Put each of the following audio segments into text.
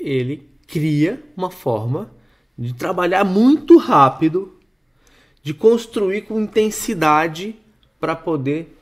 ele cria uma forma de trabalhar muito rápido, de construir com intensidade para poder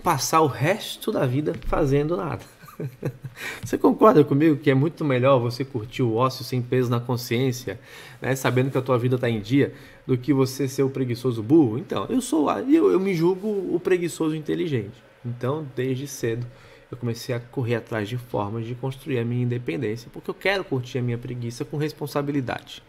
passar o resto da vida fazendo nada. Você concorda comigo que é muito melhor você curtir o ócio sem peso na consciência, né, sabendo que a tua vida está em dia, do que você ser o preguiçoso burro? Então, eu sou eu, eu me julgo o preguiçoso inteligente. Então, desde cedo, eu comecei a correr atrás de formas de construir a minha independência, porque eu quero curtir a minha preguiça com responsabilidade.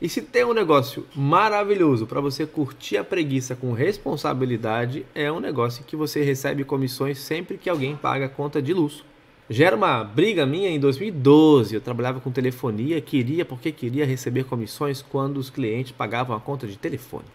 E se tem um negócio maravilhoso para você curtir a preguiça com responsabilidade, é um negócio que você recebe comissões sempre que alguém paga a conta de luz. Gera uma briga minha em 2012. Eu trabalhava com telefonia, queria porque queria receber comissões quando os clientes pagavam a conta de telefone.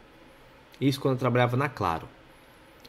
Isso quando eu trabalhava na Claro.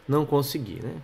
Não consegui, né?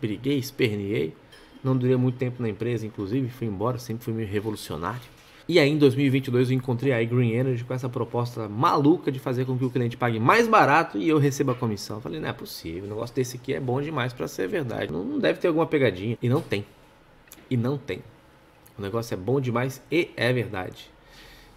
Briguei, esperneei. Não durei muito tempo na empresa, inclusive, fui embora, sempre fui meio revolucionário. E aí em 2022 eu encontrei a Green Energy com essa proposta maluca de fazer com que o cliente pague mais barato e eu receba a comissão. Eu falei, não é possível, o negócio desse aqui é bom demais para ser verdade. Não, deve ter alguma pegadinha. E não tem. E não tem. O negócio é bom demais e é verdade.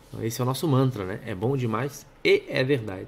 Então, esse é o nosso mantra, né? É bom demais e é verdade.